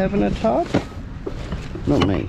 having a tub? Not me.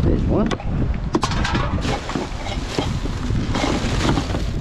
There's one.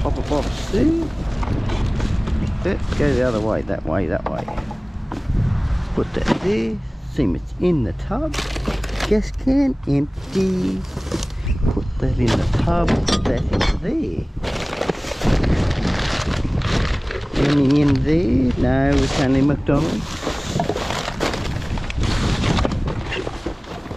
Pop a box there. Eh, Go the other way, that way, that way. Put that there. See, it's in the tub. Gas can empty. Put that in the tub. Put that in there. Anything in there? No, it's only McDonald's.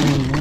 No.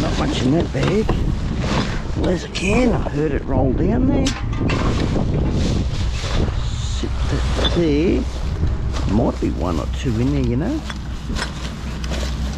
Not much in that bag. There's a can. I heard it roll down there. Sit that there. Might be one or two in there, you know.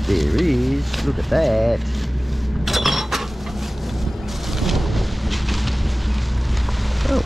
There is. Look at that. Oh,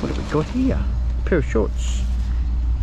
what have we got here? pair of shorts.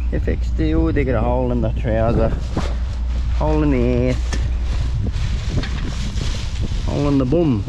FX Steel. They got a hole in the trouser. Hole in the ass. Hole in the bum.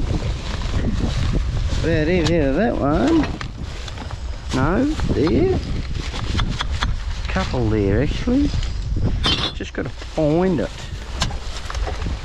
It out of that one. No, there. Couple there actually. Just got to find it.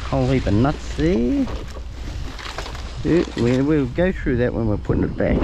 Whole heap of nuts there. Yeah, we- we'll go through that when we're putting it back.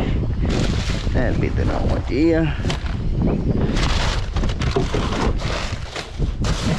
That'll be the idea.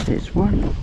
There's one.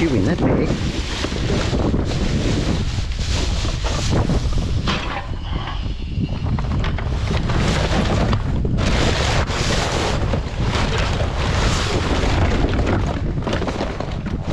That.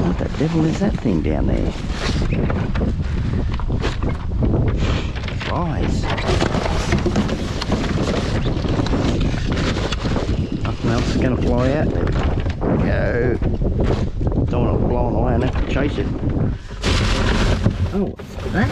What the devil is that thing down there? Flies. Nothing else is going to fly out. There go. Don't want to blow away and have to chase it. Oh, what's that?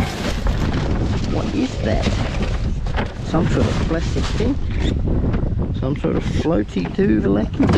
What is that? Some sort of plastic thing? Some sort of floaty duvalacky?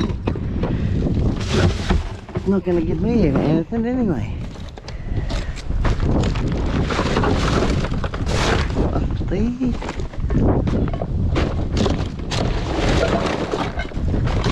It's not going to give me anything anyway.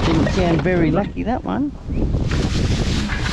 Didn't sound very lucky that one.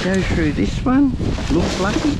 Go through this one. Looks lucky.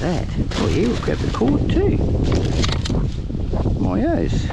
That. Oh yeah, we'll grab the cord too. My O's.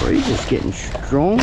Breeze is getting strong.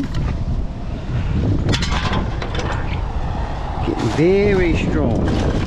Getting very strong.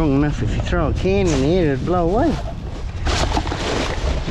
Strong enough if you throw a can in the air it'd blow away.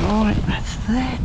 Right, that's that.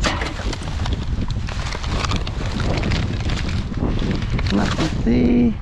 Nothing there.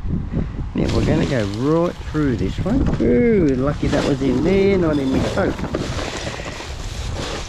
Now we're going to go right through this one. Ooh, lucky that was in there, not in my coat.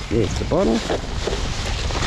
There's the bottle.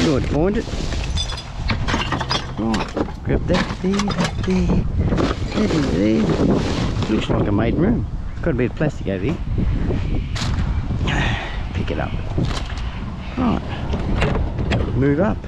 You would find it. Right, grab that there, that there, that in there. Looks like a made room. Got a bit of plastic over here. Pick it up. Right. Move up.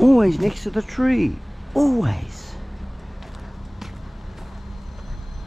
Always next to the tree. Always.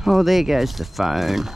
Oh, there goes the phone.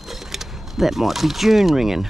That might be June ringing.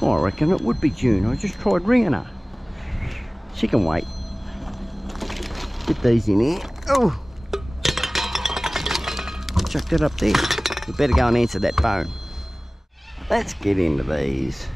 Oh, I reckon it would be June. I just tried ringing her. She can wait. Get these in here. Oh! That up there. We better go and answer that phone. Let's get into these.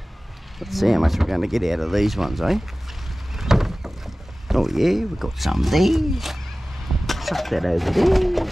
Let's see how much we're going to get out of these ones, eh? Oh yeah, we got some there. Chuck that over there.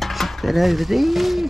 Chuck that over there.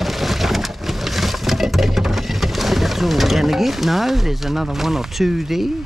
That's all we're going to get. No, there's another one or two there.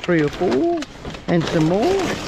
Three or four. And some more.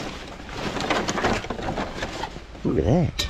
Look at that.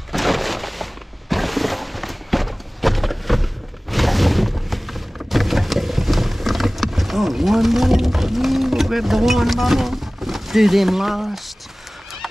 Oh, one more. We'll grab the one bottle. Do them last.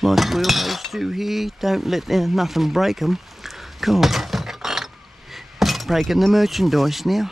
Like we always do here. Don't let uh, nothing break them. Come on. Breaking the merchandise now.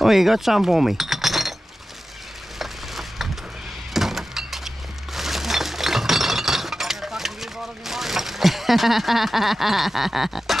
Oh, you got some for me.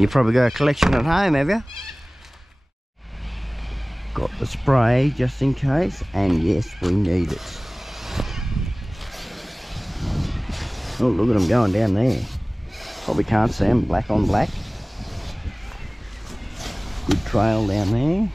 You probably got a collection at home, have you? The spray just in case, and yes, we need it. Oh, look at them going down there. Probably can't see them, black on black. Good trail down there.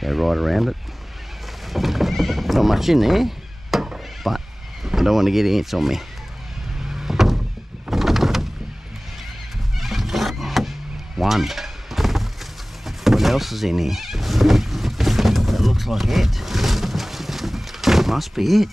Go right around it. Not much in there, but I don't want to get ants on me. One. What else is in here? That looks like it. Must be it.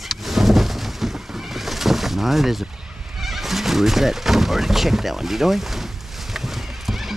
No, there's a. Where is that? I already checked that one, did I?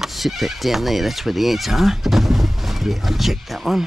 Sit that down there. That's where the ants are. Yeah, I checked that one.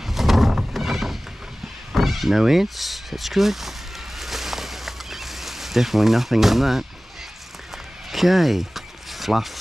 No ants. That's good. Definitely nothing in that. Okay, fluff.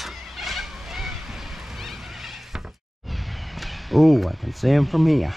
Oh, I can see them from here.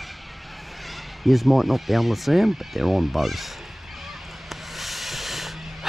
You might not be able to see them, but they're on both.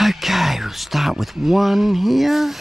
Okay, we'll start with one here.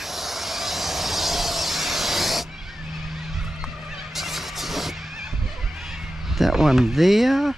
That one there.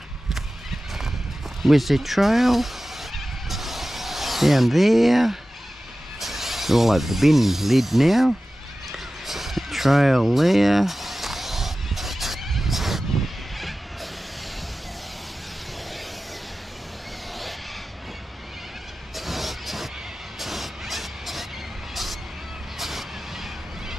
Where's the trail? Down there. All over the bin lid now. The trail there.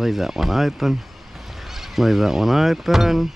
Leave that one open. Leave that one open.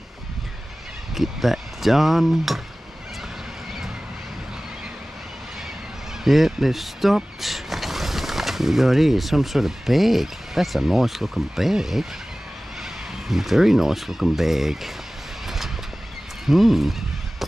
Get that done. Yep they've stopped. We got here some sort of bag. That's a nice looking bag. Very nice looking bag. Hmm.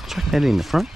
Chuck that in the front.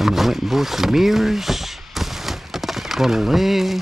Someone went and bought some mirrors. Bottle there.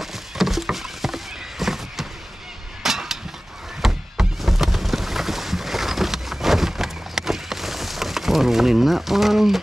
Bottle in that one.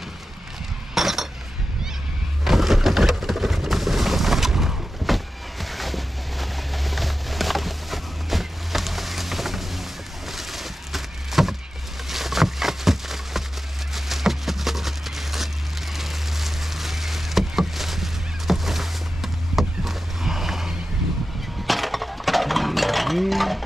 here.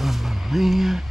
One there.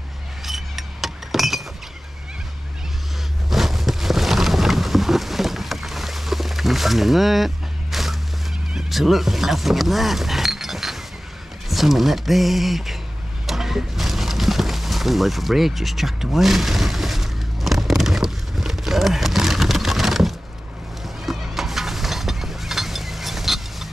Nothing in that. Absolutely nothing in that. Some in that bag. A loaf of bread just chucked away.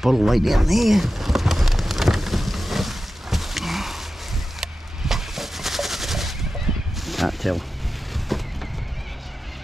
bottle right down there. Can't tell.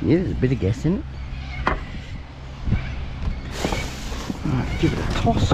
Yeah, there's a bit of gas in it. Alright, give it a toss.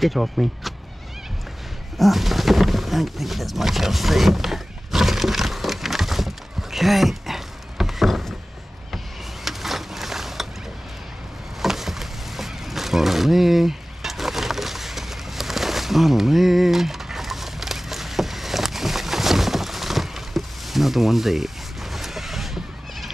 Get off me. Oh, I don't think there's much else there. Okay. Bottle there. There. Another one there.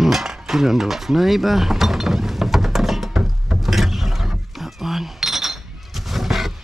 Oh, get it under its neighbour. That one.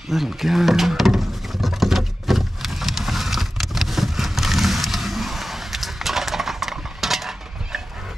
Let it go.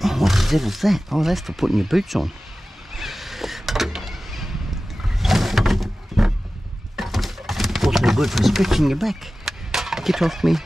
Oh, what the devil's that? Oh, that's for putting your boots on. Good for stretching your back. Get off me.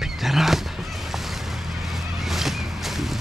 Pick that up.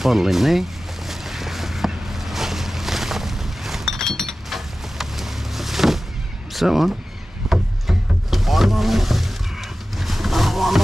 Bottle in there. So on. One bottle. One.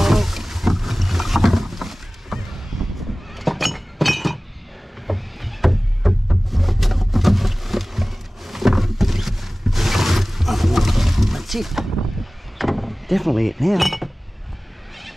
Definitely it now.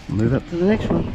Move up to the next one.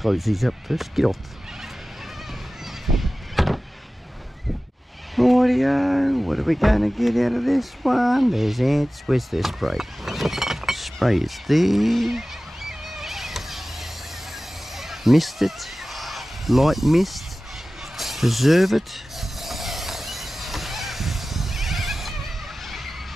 Close these up first. Get off. Audio. What are we going to get out of this one? There's ants. Where's their spray? Spray is there. Mist it. Light mist. Preserve it.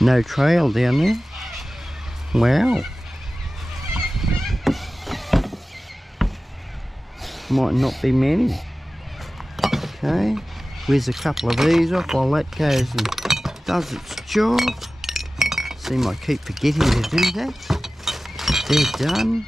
No trail down there. Wow. Might not be many. Okay. Where's a couple of these off while that goes and does its job. Seem I keep forgetting to do that. They're done.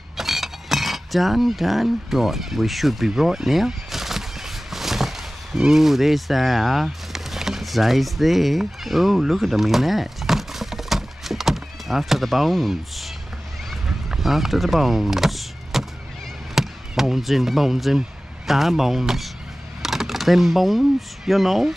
Done, done. Right, we should be right now. Ooh, there's they are. Zay's there. Oh, look at them in that. After the bones. After the bones. Bones in, bones in, die bones. Them bones, you know.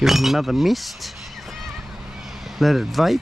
Give it another mist. Let it vape.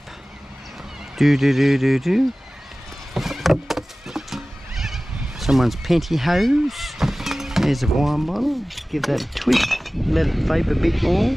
Do do do do do. Someone's pantyhose. There's a wine bottle. Give that a twist. Let it vape a bit more.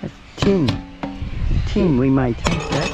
That's tin. Tin, we take that.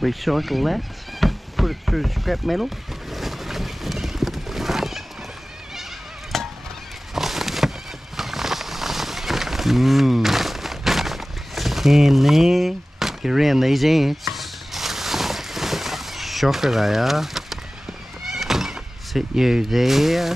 Recycle that. Put it through the scrap metal. Mmm. And there. Get around these ants. Shocker they are. Sit you there.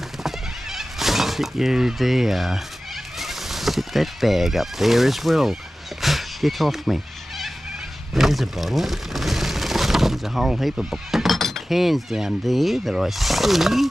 Sit you there. Sit that bag up there as well. Get off me. There's a bottle. A whole heap of cans down there that I see.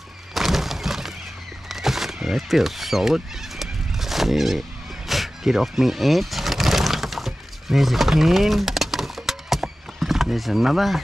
That feels solid. Yeah. Get off me, ant. There's a can. There's another.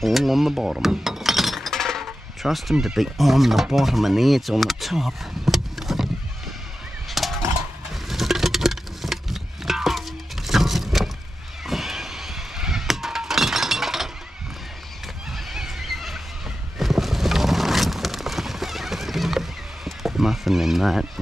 All on the bottom. Trust them to be on the bottom and the ants on the top.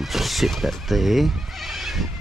We'll just sit that there.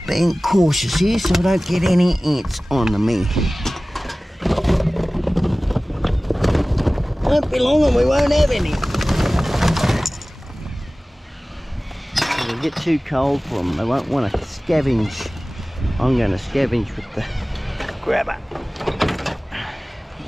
Being cautious here so I don't get any ants onto me. Won't be long and we won't have any. It'll get too cold for them. They won't want to scavenge. I'm going to scavenge with the grabber.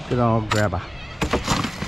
Good old grabber.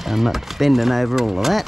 I'm not bending over all of that.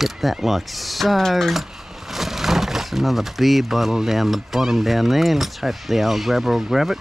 Get that like so. Another beer bottle down the bottom down there. Let's hope the old grabber will grab it.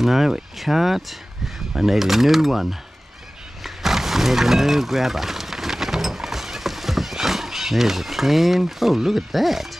No, it can't. I need a new one. Need a new grabber. There's a can. Oh, look at that.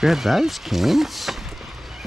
Grab those cans.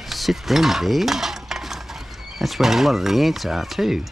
Sit them there. That's where a lot of the ants are too.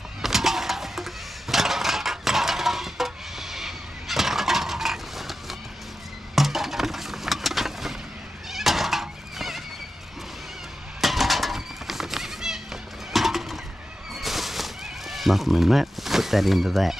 Nothing in that. Put that into that.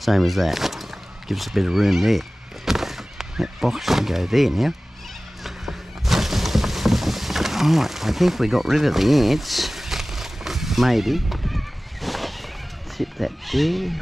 Same as that. Gives a bit of room there. That box can go there now. Alright, I think we got rid of the ants. Maybe. Sit that there.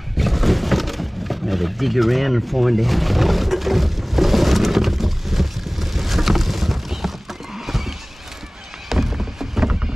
Maybe dig around and find out.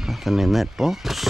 Nothing in that box.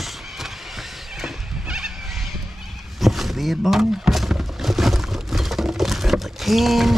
Grab the can.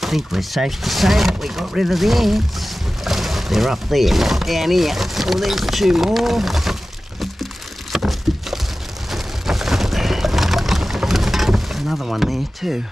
I think we're safe to say that we got rid of the ants. They're up there, down here. Oh, there's two more. Another one there too.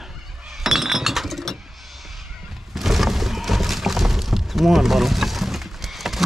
Wine bottle.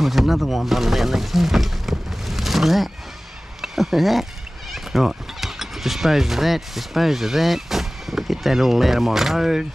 There's another one down there. Look at that. Look at that. Right. Dispose of that, dispose of that. Get that all out of my road.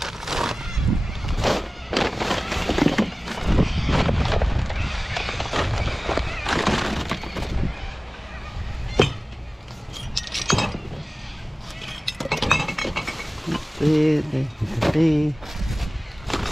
There, there, there.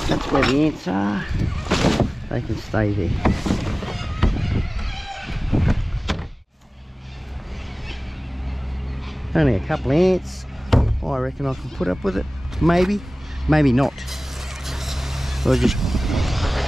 That's where the ants are. They can stay there. Only a couple of ants. I reckon I can put up with it. Maybe, maybe not. We'll just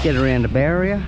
get around the barrier.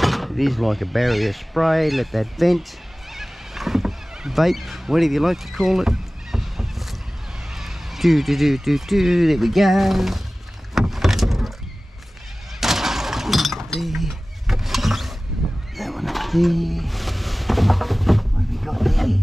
It is like a barrier spray. Let that vent. Vape, whatever you like to call it. Do do do do do. There we go. There. That one up there. What have we got there?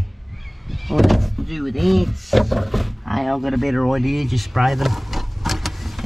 Oh, that's to do with ants. I've got a better idea. Just spray them.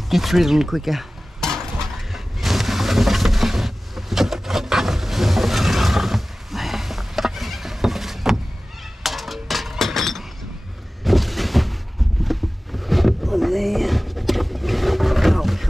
Gets rid of them quicker.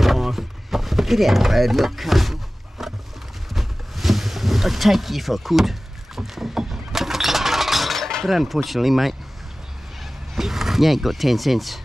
Oh. Get out of the road, carton. I'd take you if I could. But unfortunately, mate, you ain't got 10 cents.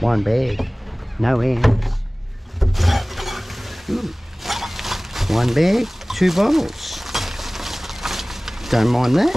One bag, no ants. Ooh. One bag, two bottles. Don't mind that.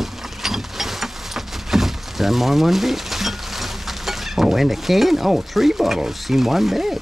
Don't mind one bit. Oh, and a can. Oh, three bottles in one bag.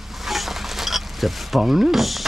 It's a bonus.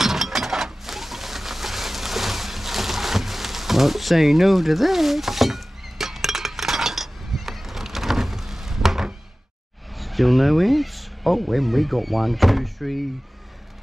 Won't say no to that. Still no ants? Oh, when we got one, two, three,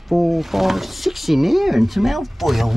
four, five, six in there and some alfoil.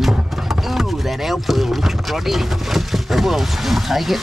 Oh, that alfoil looks pretty. We'll still take it.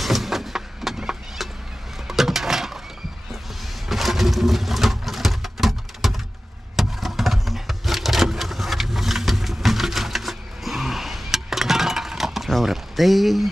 Throw it up there.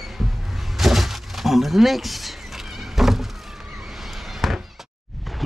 On to the next.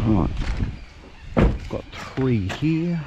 Right. Here.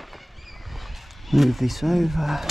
Move this over.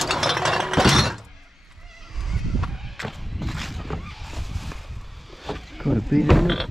Got a bit in it.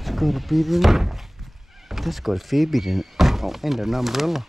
It's got a bit in it. That's got a fair bit in it. Oh, and an umbrella.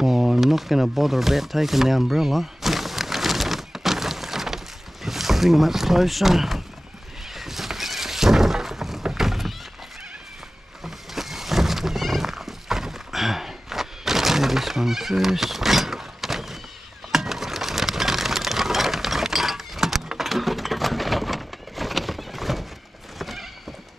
Oh, I'm not going to bother about taking the umbrella. Bring them up closer. Throw this one one first.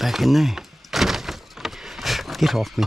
Back in there. Get off me.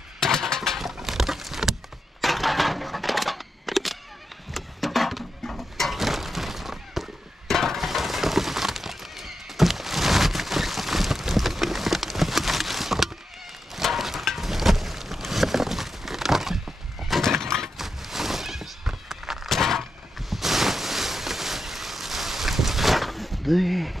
there.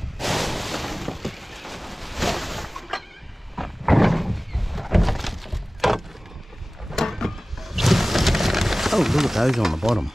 Oh, look at those on the bottom.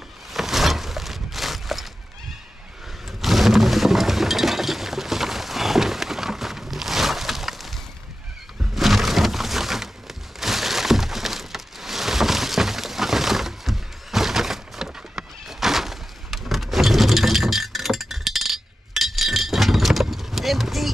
Empty.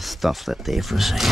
Stuff that there for a second.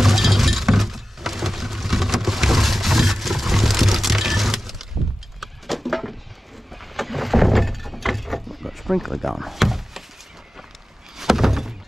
Got sprinkler going.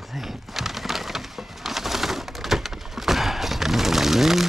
There. Another one there.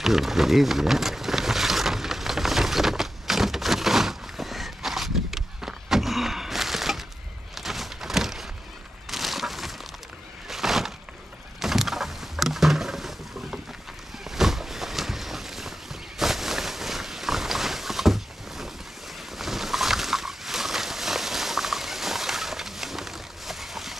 Feels a bit heavy that.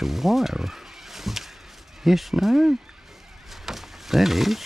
A wire. Yes, no? That is.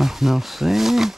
Nothing else there.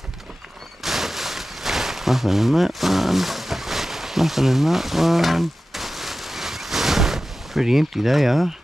Nothing in that one. Nothing in that one. Pretty empty they are.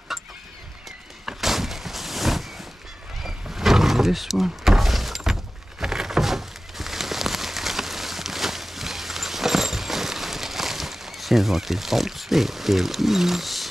This one. Sounds like there's bolts there. There is.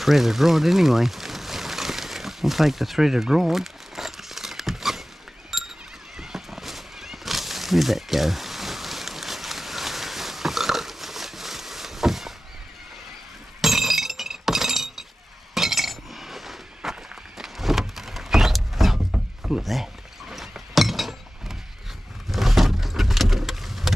Threaded rod anyway. I'll take the threaded rod. Where'd that go?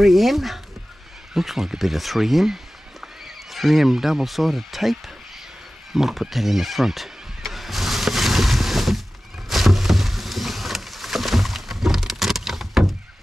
3M? Looks like a bit of 3M. 3M double-sided tape. Might put that in the front.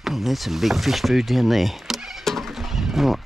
Oh, there's some big fish food down there. Right.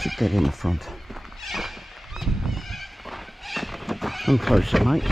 Stick that in the front. Come closer, mate.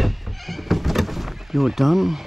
You're done.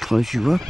Close you up.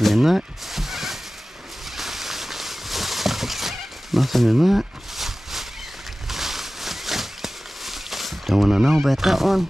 Nothing in that. Nothing in that. Don't want to know about that one.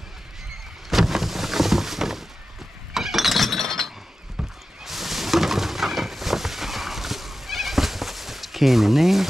Can in there.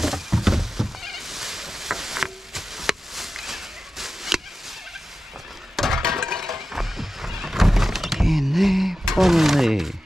Can there. Bottom there.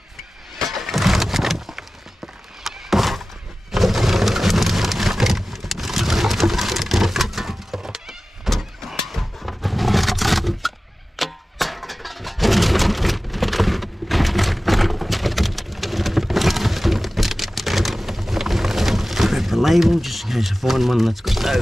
grab the label just in case I find one that's got no,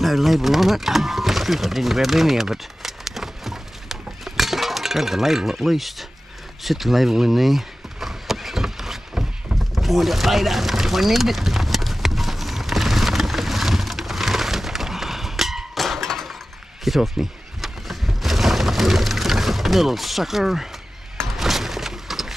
no label on it. Truth, I didn't grab any of it. Grab the label at least. Set the label in there. Find it later if I need it. Get off me. Little sucker.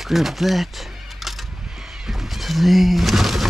Grab that. To there.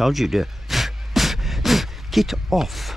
Told you to get off.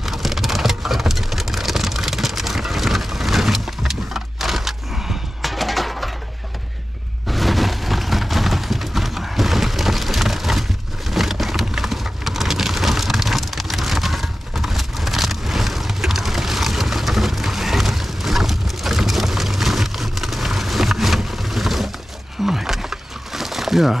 Yeah,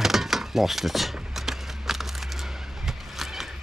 I lost it.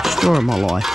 Story of my life.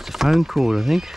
It's a phone cord, I think.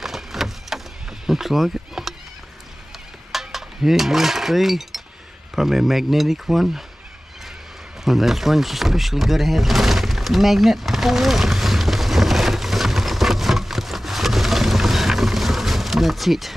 Looks like it. Yeah, USB. Probably a magnetic one. One of those ones you especially got to have magnet for. That's it.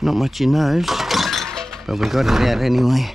Not much in those, but we got it out anyway.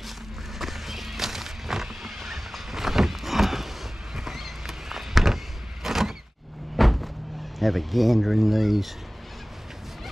Have a gander in these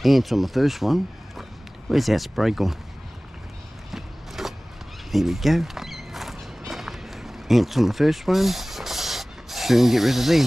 ants on the first one. Where's that spray gone? Here we go. Ants on the first one. Soon get rid of them.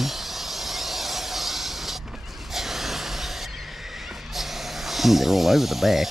Hmm, and they're all over the back.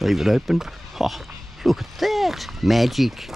Leave it open. Oh, look at that. Magic.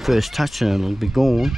First touch and it'll be gone.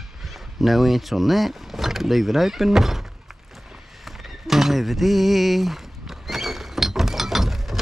No ants on that. Leave it open. That over there.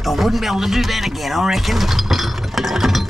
I wouldn't be able to do that again, I reckon.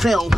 Fell.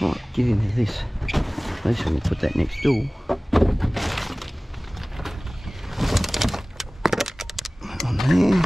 Right, into this. At least we can put that next door. That on there.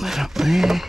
That up there.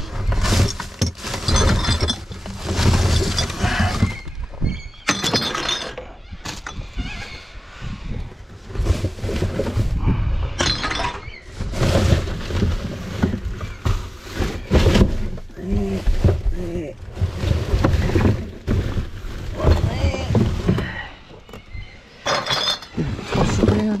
down.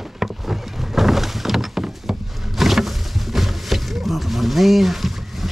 Another one there.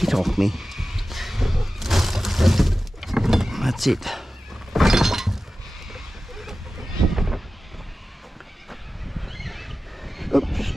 Get off me. That's it. Oops.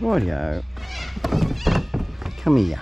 Rightio. Come here.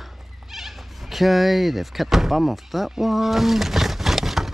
Okay, they've cut the bum off that one.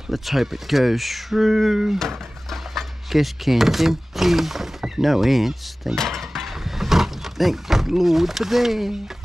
Let's hope it goes through. Gas can's empty. No ants. Thank, thank Lord for that.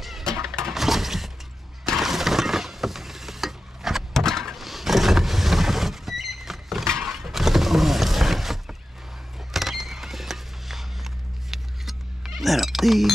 There.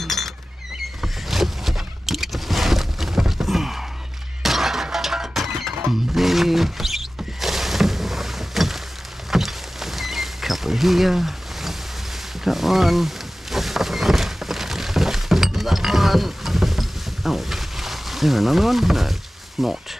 Couple here. That one. That one. Oh, there another one? No, not.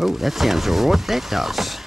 Oh, that sounds alright, that does.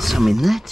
Some in that.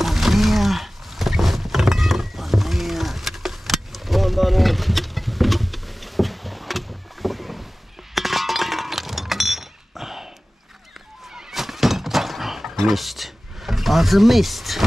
One there. One there. One bundle. Missed. Oh, it's a mist.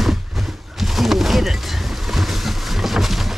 Didn't get it.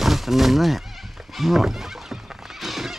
Nothing in that. Right.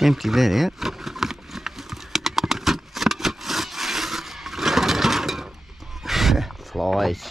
Empty that out. Flies.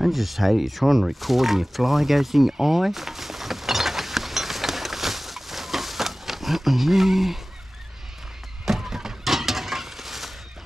I just hate it. You're trying to record and your fly goes in your eye. That one there.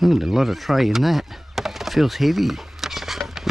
Ooh, a lot of tray in that. Feels heavy.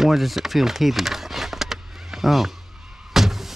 Why does it feel heavy? Oh,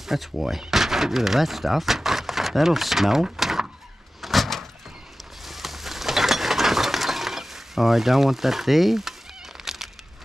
that's why. Get rid of that stuff. That'll smell. Oh, I don't want that there.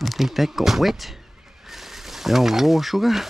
I think that got wet. The old raw sugar.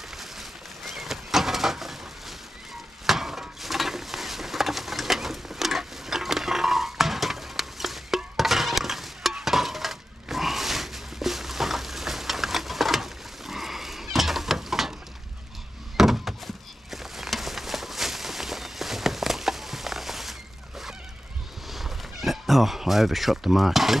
Oh, I overshot the mark here.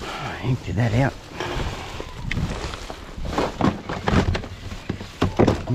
Ah, empty that out.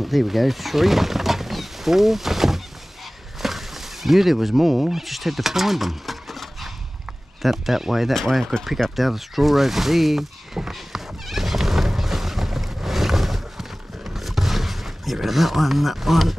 There we go, three, four, Knew there was more, I just had to find them. That that way, that way I could pick up the other straw over there. Get rid of that one, that one.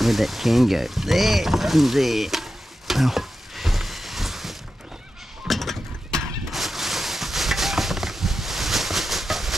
Where'd that can go? There there.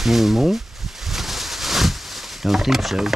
Any more? Don't think so.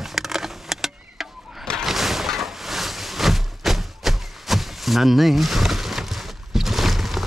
None there.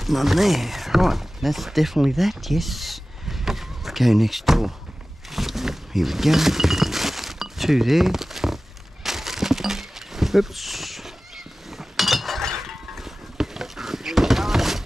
None there. Right, that's definitely that, yes. Go next door. Here we go. Two there. Oops.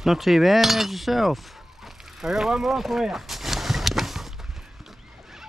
Not too bad, how's yourself? I got one more for you.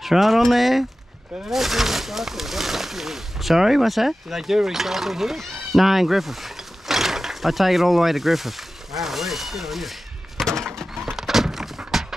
It's right on there. But they don't do recycling. That's what you hear. Sorry, what's that? Do they do recycling here? No, in Griffith. I take it all the way to Griffith. Ah, wow, wait, good on you.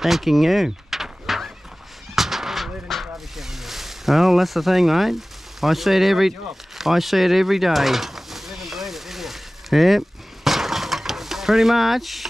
Thanking you. I'm leaving the rubbish everywhere. Well, that's the thing, mate. I see it every, I see it every day. Live and breathe it, isn't it? Yep. Pretty much.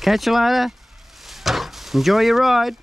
Catch you later. Enjoy your ride.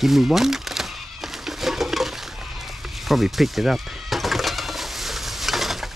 Give me one. Probably picked it up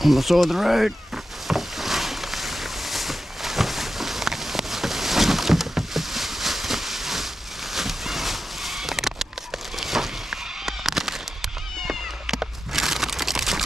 on the side of the road.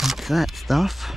What's that stuff?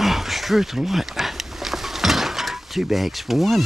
Oh, Struth light. Two bags for one.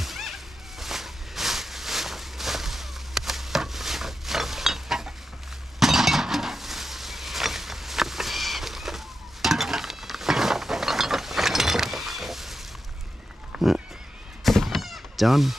done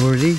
already.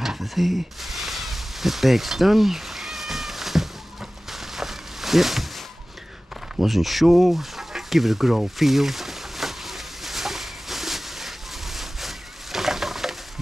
Over there. That bag's done. Yep. Wasn't sure. Give it a good old feel.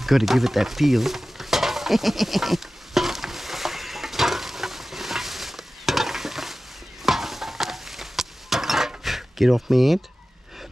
got to give it that feel. Get off me, Ant.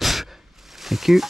Thank you.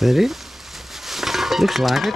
That it? Looks like it.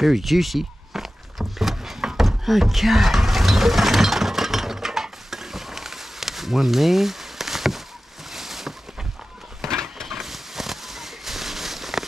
Very juicy. Okay. One there.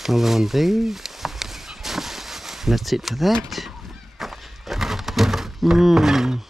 Another one there. And that's it for that. Mmm.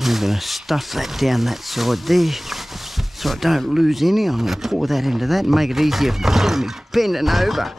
I'm going to stuff that down that side there so I don't lose any. I'm going to pour that into that and make it easier for me bending over.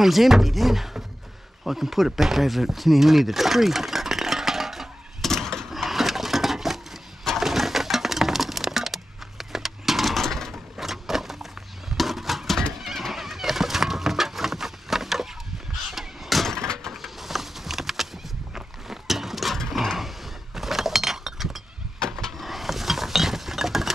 One's empty then. I can put it back over near the tree.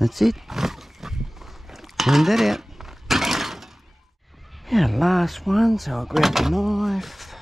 That's it. Clean that out. Yeah, last one, so I'll grab the knife.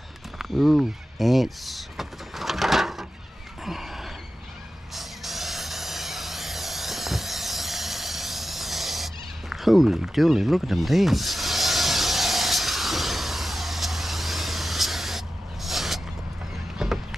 Ooh, ants. Holy dooly, look at them there.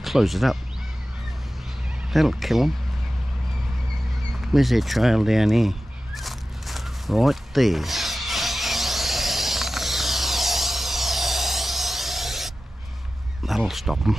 Close it up. That'll kill them. Where's their trail down here? Right there. That'll stop them.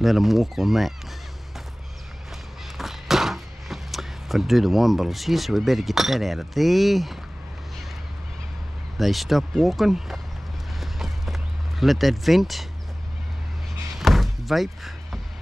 Let them walk on that. To do the wine bottles here, so we better get that out of there. They stop walking let that vent, vape,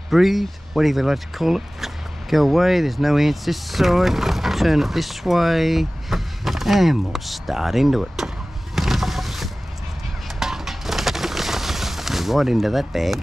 breathe, whatever you like to call it, Go away, there's no ants this side. Turn it this way. And we'll start into it. Right into that bag.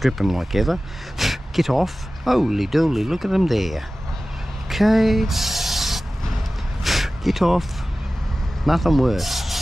Dripping like ever. Get off. Holy dooly, look at them there. Okay. Get off. Nothing worse.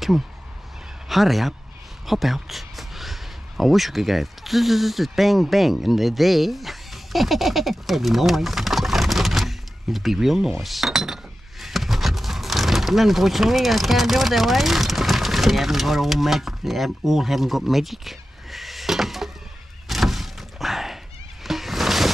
Come on. Hurry up. Hop out. I wish I could go bang bang and they're there. That'd be nice. It'd be real nice. But unfortunately, I can't do it that way. We haven't got all magic. All haven't got magic. It'd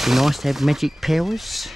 be nice to have magic powers.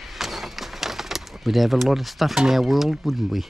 We'd have a lot of stuff in our world, wouldn't we?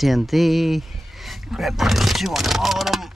There. Grab those two on the bottom.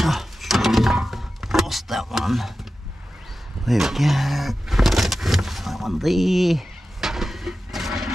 Oh, lost that one. There we go. That one there.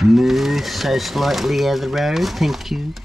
Move so slightly out of the road, thank you.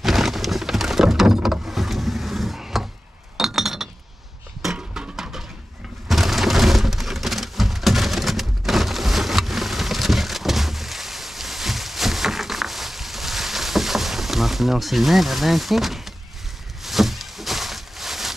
Else in that, I don't think.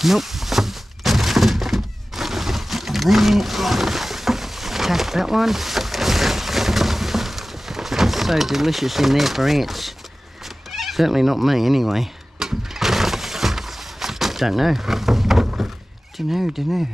Nope. And attack that one. It's so delicious in there for ants. Certainly not me, anyway. Don't know. Don't know, don't know.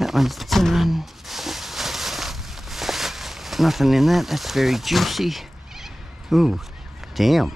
That one's done. Nothing in that, that's very juicy. Ooh, damn.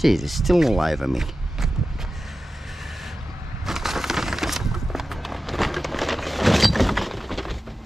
Geez, it's still all over me.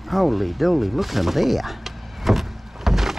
Holy dooly, look at them there.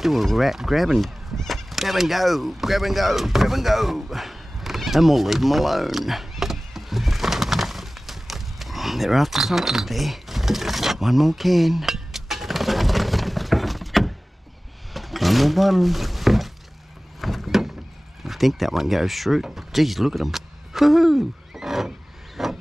Do a rat grab and grab and go, grab and go, grab and go. And we'll leave them alone. They're after something there. One more can. One more bottle. Think that one goes through. Geez, look at them. Woohoo!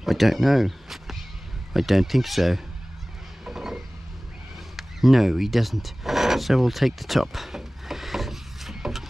I don't know. I don't think so. No, he doesn't. So we'll take the top.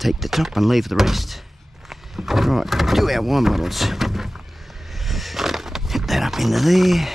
Take the top and leave the rest. Right, do our wine bottles. Hit that up into there.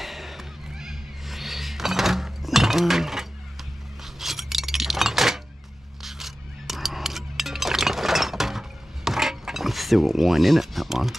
One. Got wine in it, that one.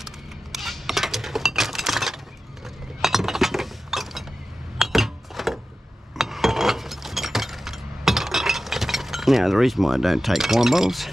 Now the reason why I don't take wine bottles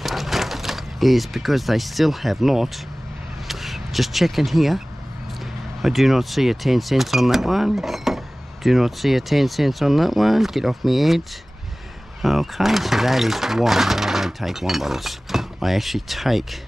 is because they still have not, just checking here, I do not see a 10 cents on that one. Do not see a 10 cents on that one. Get off me head. Okay, so that is why I don't take wine bottles. I actually take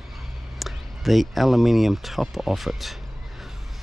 the aluminium top off it.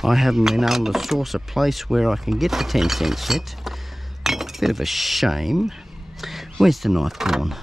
I haven't been able to source a place where I can get the 10 cents yet. Bit of a shame. Where's the knife gone?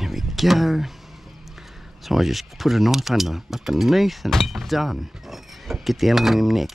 There we go. So I just put a knife under underneath and it's done. Get the aluminium neck.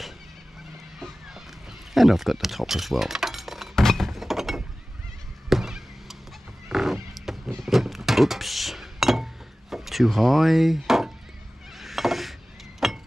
And I've got the top as well. Oops. Too high.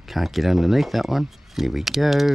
Can't get underneath that one. There we go.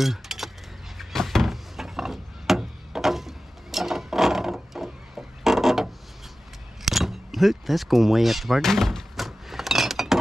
Hook, that's going way up the buggy.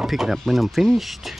Pick it up when I'm finished.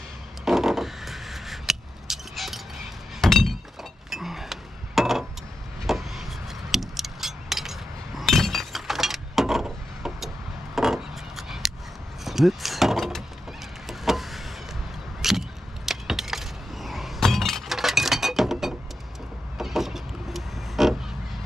Oops.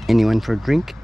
Anyone for a drink?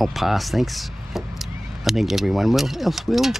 I'll pass, thanks. I think everyone will, else will.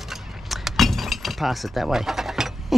Pass it that way.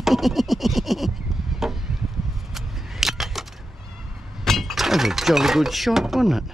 that was a jolly good shot, wasn't it?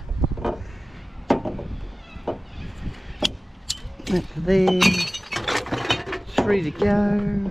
That's there. Three to go.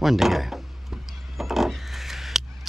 One to go.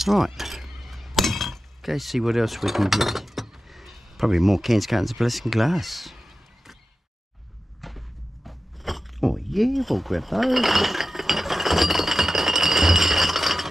Right. Go see what else we can do. Probably more cans, cartons, of blessing glass. Oh yeah, we'll grab those.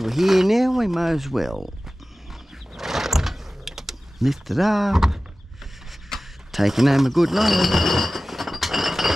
We're here now, we may as well. Lift it up. Taking home a good load.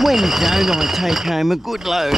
When don't I take home a good load?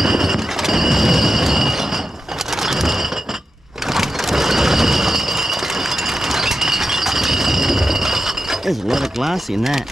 There's a lot of glass in that.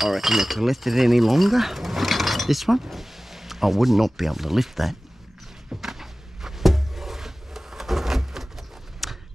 I reckon if I lift it any longer, this one, I would not be able to lift that.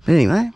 But anyway,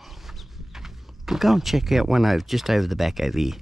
we'll go and check out one over just over the back over here.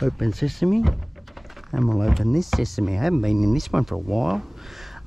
Open sesame. And we'll open this sesame. I haven't been in this one for a while.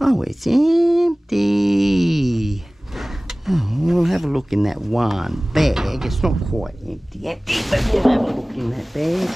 Oh, it's empty. Oh, we'll have a look in that one bag. It's not quite empty, empty, but we'll have a look in that bag.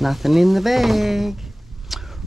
Nothing in the bag.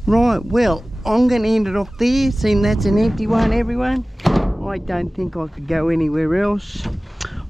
Right, well, I'm going to end it off there, seeing that's an empty one, everyone. I don't think I could go anywhere else.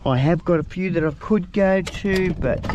I have got a few that I could go to, but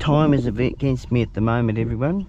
time is against me at the moment, everyone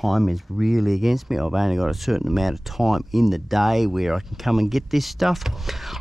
time is really against me. I've only got a certain amount of time in the day where I can come and get this stuff.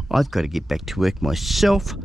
I've got to get back to work myself.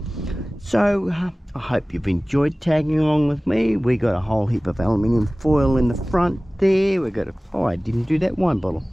So uh, I hope you've enjoyed tagging along with me. We got a whole heap of aluminium foil in the front there. We got a, oh, I didn't do that wine bottle.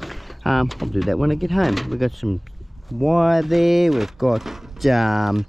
Um, I'll do that when I get home. We've got some wire there. We've got, um,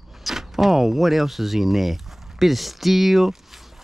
oh, what else is in there? Bit of steel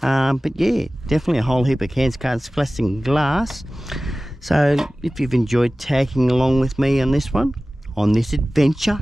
um, but yeah, definitely a whole heap of cans, cards, plastic and glass. So if you've enjoyed tagging along with me on this one, on this adventure,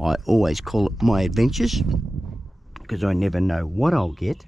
I always call it my adventures because I never know what I'll get.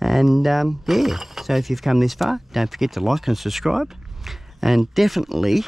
And um, yeah, so if you've come this far, don't forget to like and subscribe. And definitely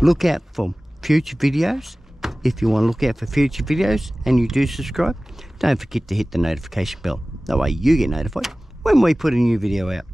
look out for future videos. If you want to look out for future videos and you do subscribe, don't forget to hit the notification bell. That way you get notified when we put a new video out.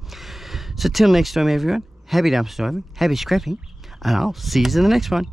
So till next time everyone, happy dumpster diving, happy scrapping, and I'll see you in the next one.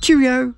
Cheerio!